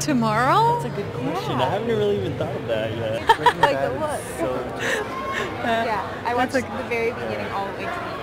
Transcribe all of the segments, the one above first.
Tomorrow? That's a good question. I haven't really even thought of that yet. Like the what? So Yeah, I watched That's a- the very beginning all the way to the end.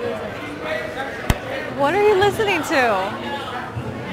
It was amazing. What are you listening to?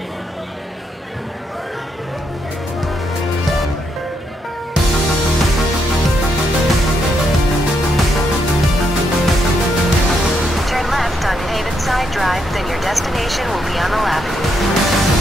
Turn left on Havenside Drive, then your destination will be on the left.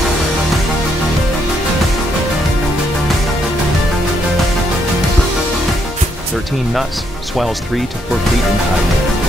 13 nuts, swells 3 to 4 feet in height.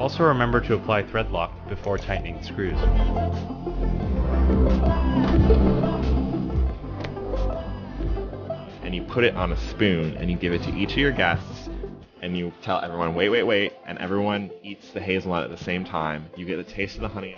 Also remember to apply thread lock before tightening screws. Put it on a spoon and you give it to each of your guests and you tell everyone wait wait wait and everyone eats the hazelnut at the same time. You get the taste of the honey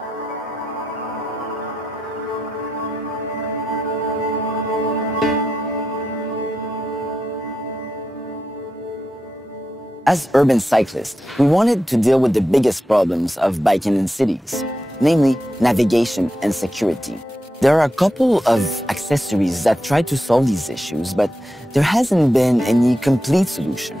As urban cyclists, we wanted to deal with the biggest problems of biking in cities, namely navigation and security. There are a couple of accessories that try to solve these issues, but there hasn't been any complete solution.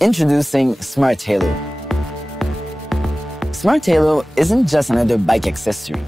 Introducing Smart Halo. Smart Halo isn't just another bike accessory.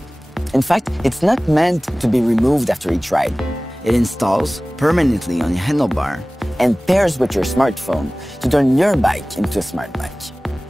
In fact, it's not meant to be removed after each ride. It installs permanently on your handlebar and pairs with your smartphone to turn your bike into a smart bike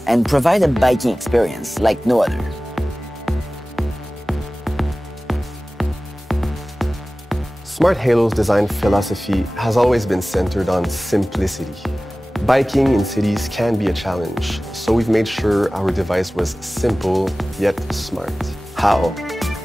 and provide a biking experience like no other. Smart Halo's design philosophy has always been centered on simplicity. Biking in cities can be a challenge, so we've made sure our device was simple yet smart. How?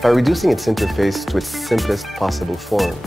By reducing its interface to its simplest possible form,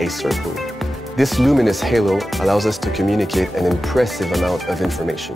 a circle. This luminous halo allows us to communicate an impressive amount of information.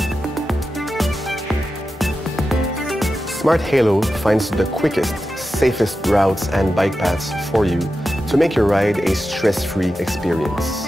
Smart Halo finds the quickest, safest routes and bike paths for you to make your ride a stress-free experience.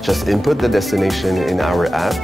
Just input the destination in our app,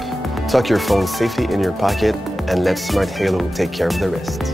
tuck your phone safely in your pocket, and let Smart Halo take care of the rest.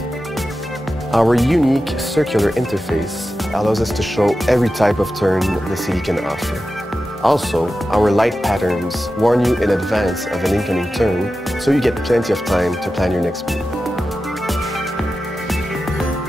Our unique circular interface allows us to show every type of turn the city can offer. Also, our light patterns warn you in advance of an incoming turn, so you get plenty of time to plan your next move.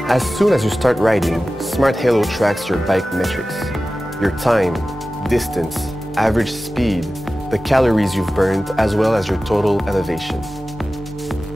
As soon as you start riding, Smart Halo tracks your bike metrics. Your time, distance, average speed, the calories you've burned, as well as your total elevation.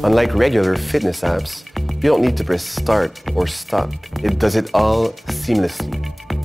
Unlike regular fitness apps, you don't need to press start or stop. It does it all seamlessly.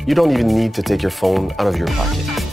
You don't even need to take your phone out of your pocket.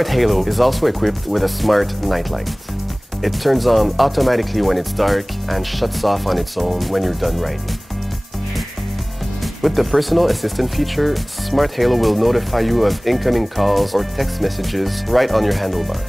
Smart Halo is also equipped with a smart nightlight. It turns on automatically when it's dark and shuts off on its own when you're done riding. With the personal assistant feature, Smart Halo will notify you of incoming calls or text messages right on your handlebar.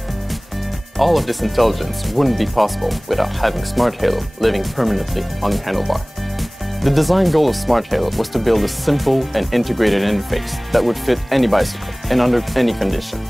All of this intelligence wouldn't be possible without having Smart Halo living permanently on your handlebar. The design goal of Smart Halo was to build a simple and integrated interface that would fit any bicycle and under any condition.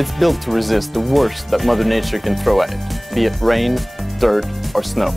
It's built to resist the worst that Mother Nature can throw at it, be it rain, dirt, or snow.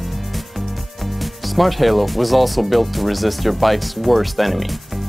Smart Halo was also built to resist your bike's worst enemy,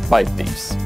bike thieves.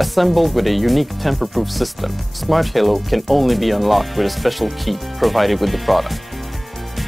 Assembled with a unique tamper-proof system, Smart Halo can only be unlocked with a special key provided with the product.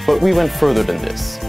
But we went further than this.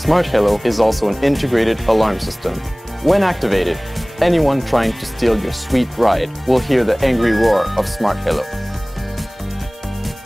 Smart Halo is also an integrated alarm system. When activated, anyone trying to steal your sweet ride will hear the angry roar of Smart Halo.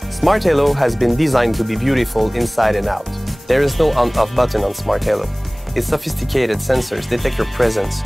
Smart Halo has been designed to be beautiful inside and out. There is no on-off button on Smart Halo. Its sophisticated sensors detect your presence.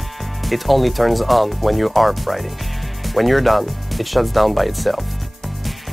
It only turns on when you are riding. When you're done, it shuts down by itself.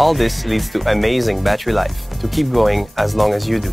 All this leads to amazing battery life to keep going as long as you do.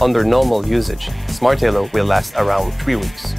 Under normal usage, Smart Halo will last around 3 weeks.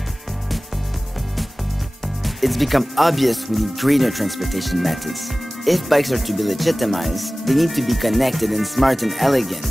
It's become obvious we need greener transportation methods. If bikes are to be legitimized, they need to be connected and smart and elegant.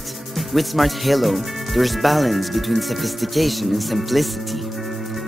With Smart Halo, there's balance between sophistication and simplicity.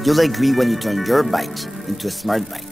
You'll agree when you turn your bike into a smart bike.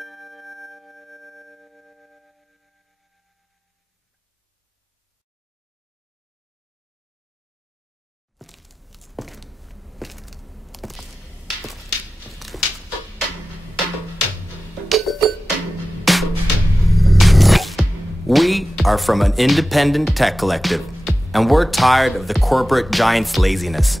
We are from an independent tech collective, and we're tired of the corporate giant's laziness.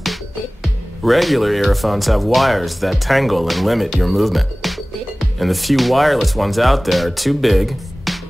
Regular earphones have wires that tangle and limit your movement. And the few wireless ones out there are too big,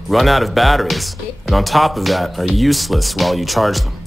run out of batteries, and on top of that are useless while you charge them.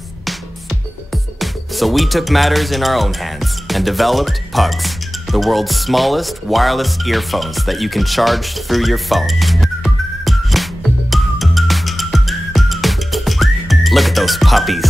So we took matters in our own hands and developed Pugz, the world's smallest wireless earphones that you can charge through your phone. Look at those puppies.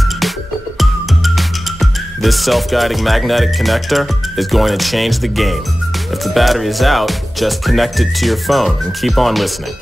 This self-guiding magnetic connector is going to change the game. If the battery is out, just connect it to your phone and keep on listening.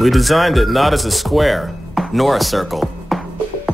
We designed it not as a square, nor a circle.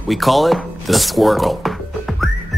We call it the Squircle.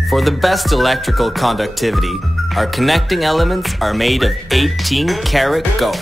For the best electrical conductivity, our connecting elements are made of 18 karat gold.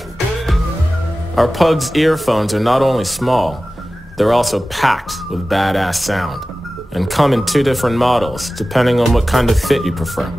Our Pugz earphones are not only small, they're also packed with badass sound and come in two different models depending on what kind of fit you prefer.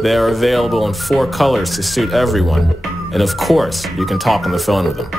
They are available in four colors to suit everyone, and of course, you can talk on the phone with them.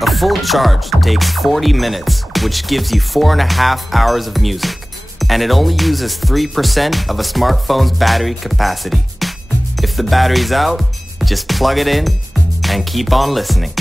A full charge takes 40 minutes, which gives you four and a half hours of music, and it only uses 3% of a smartphone's battery capacity. If the battery's out, just plug it in and keep on listening.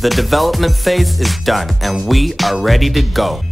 The development phase is done and we are ready to go.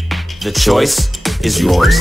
The choice is yours.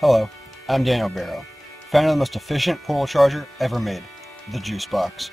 Hello, I'm Daniel Barrow, founder of the most efficient portable charger ever made, the Juicebox.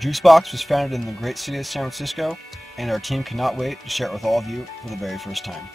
Juicebox was founded in the great city of San Francisco, and our team cannot wait to share it with all of you for the very first time.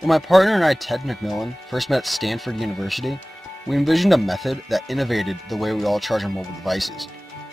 When my partner and I, Ted McMillan, first met at Stanford University, we envisioned a method that innovated the way we all charge our mobile devices.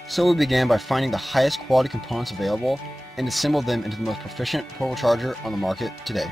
So we began by finding the highest quality components available and assembled them into the most proficient portable charger on the market today.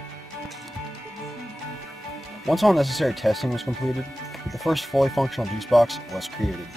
Once all necessary testing was completed, the first fully functional juice box was created.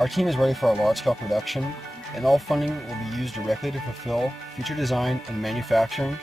Our team is ready for a large-scale production, and all funding will be used directly to fulfill future design and manufacturing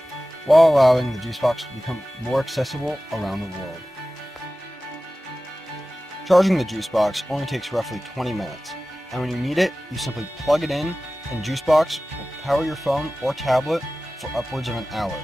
while allowing the juice box to become more accessible around the world. Charging the juice box only takes roughly 20 minutes, and when you need it, you simply plug it in, and juice box will power your phone or tablet for upwards of an hour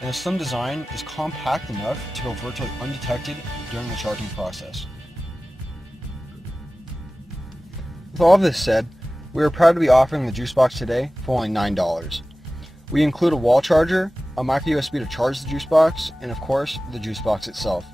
and the slim design is compact enough to go virtually undetected during the charging process. With all of this said, we are proud to be offering the Juicebox today for only $9. We include a wall charger, a micro USB to charge the Juicebox, and of course, the Juicebox itself.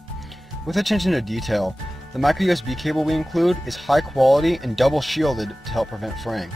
With attention to detail, the micro USB cable we include is high quality and double shielded to help prevent fraying.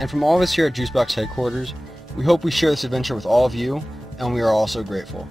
And from all of us here at Juicebox headquarters, we hope we share this adventure with all of you and we are also grateful.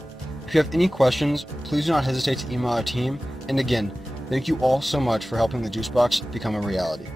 If you have any questions, please do not hesitate to email our team. And again, thank you all so much for helping the Juicebox become a reality.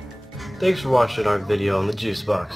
Thanks for watching our video on the Juicebox.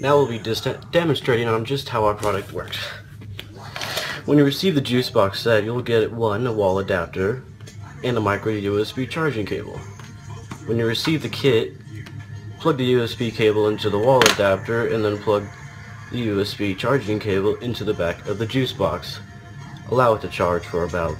Now we'll be demonstrating on just how our product works. When you receive the Juicebox set, you'll get one, a wall adapter, and a micro USB charging cable. When you receive the kit, plug the USB cable into the wall adapter and then plug the USB charging cable into the back of the juice box. Allow it to charge for about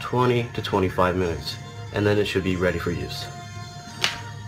20 to 25 minutes and then it should be ready for use.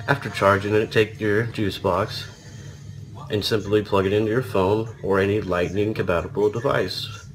After charging it, take your juice box and simply plug it into your phone or any lightning compatible device.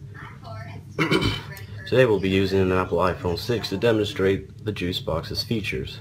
Today we'll be using an Apple iPhone 6 to demonstrate the juice box's features.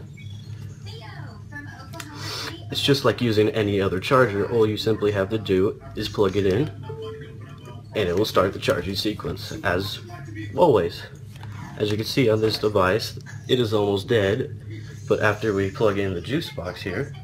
It's just like using any other charger, all you simply have to do is plug it in and it will start the charging sequence as always. As you can see on this device, it is almost dead, but after we plug in the juice box here,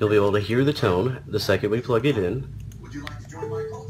you'll be able to hear the tone the second we plug it in.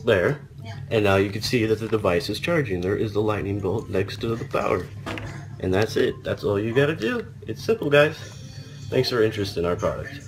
There. And now you can see that the device is charging. There is the lightning bolt next to the power. And that's it. That's all you gotta do. It's simple, guys. Thanks for interest in our product.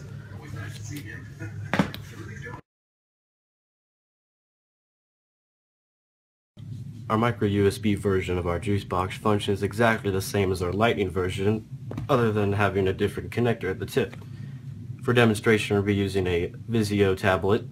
Our micro USB version of our juice box functions exactly the same as our lightning version, other than having a different connector at the tip. For demonstration, we'll be using a Vizio tablet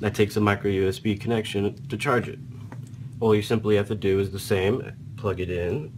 that takes a micro USB connection to charge it. All you simply have to do is the same, plug it in,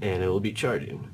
and it will be charging.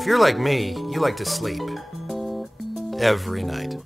If you're like me, you like to sleep. Every night.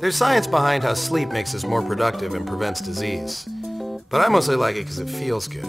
There's science behind how sleep makes us more productive and prevents disease. But I mostly like it because it feels good.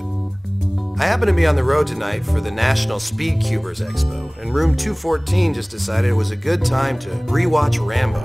I happen to be on the road tonight for the National Speed Cubers Expo, and room 214 just decided it was a good time to rewatch Rambo.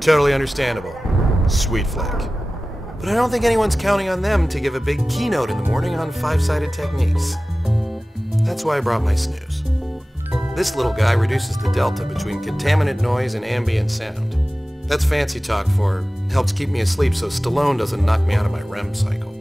Totally understandable. Sweet flick. But I don't think anyone's counting on them to give a big keynote in the morning on five-sided techniques. That's why I brought my SNOOZ. This little guy reduces the delta between contaminant noise and ambient sound. That's fancy talk for helps keep me asleep so Stallone doesn't knock me out of my REM cycle.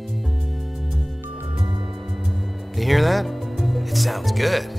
You hear that? It sounds good.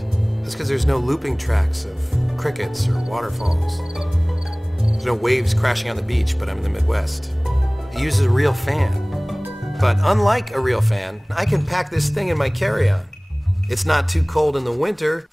That's because there's no looping tracks of crickets or waterfalls. There's no waves crashing on the beach, but I'm in the Midwest. It uses a real fan. But unlike a real fan, I can pack this thing in my carry-on. It's not too cold in the winter,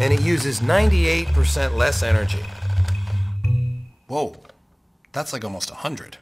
and it uses 98% less energy. Whoa, that's like almost 100.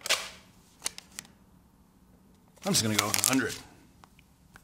I'm just gonna go with 100.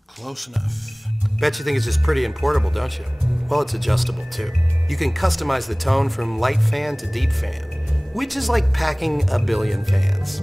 Close enough. Bet you think it's just pretty and portable, don't you? Well, it's adjustable too. You can customize the tone from light fan to deep fan, which is like packing a billion fans.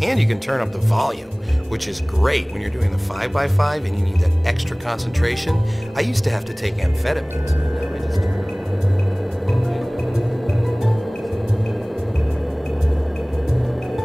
And you can turn up the volume, which is great when you're doing the 5x5 and you need that extra concentration. I used to have to take amphetamines.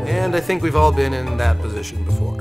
And I think we've all been in that position before.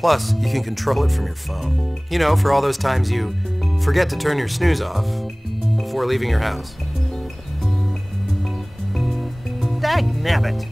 Plus, you can control it from your phone. You know, for all those times you forget to turn your SNOOZ off before leaving your house. Nabbit.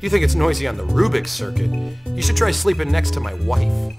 You think it's noisy on the Rubik's circuit? You should try sleeping next to my wife.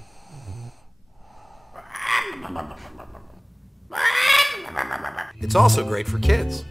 It's also great for kids.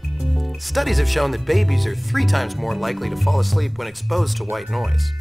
Studies have shown that babies are three times more likely to fall asleep when exposed to white noise.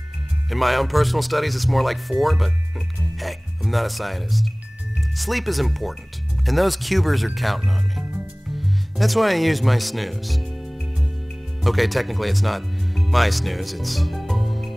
In my own personal studies, it's more like four, but hey, I'm not a scientist. Sleep is important, and those cubers are counting on me. That's why I use my SNOOZ. Okay, technically it's not my SNOOZ, it's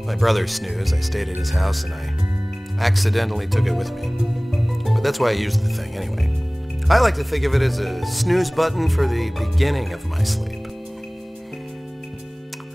my brother's SNOOZ. I stayed at his house and I accidentally took it with me. But that's why I used the thing anyway. I like to think of it as a snooze button for the beginning of my sleep.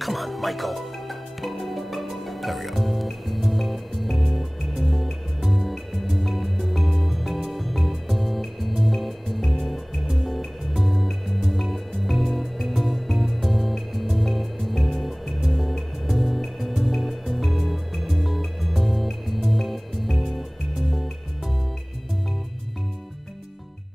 Come on, Michael.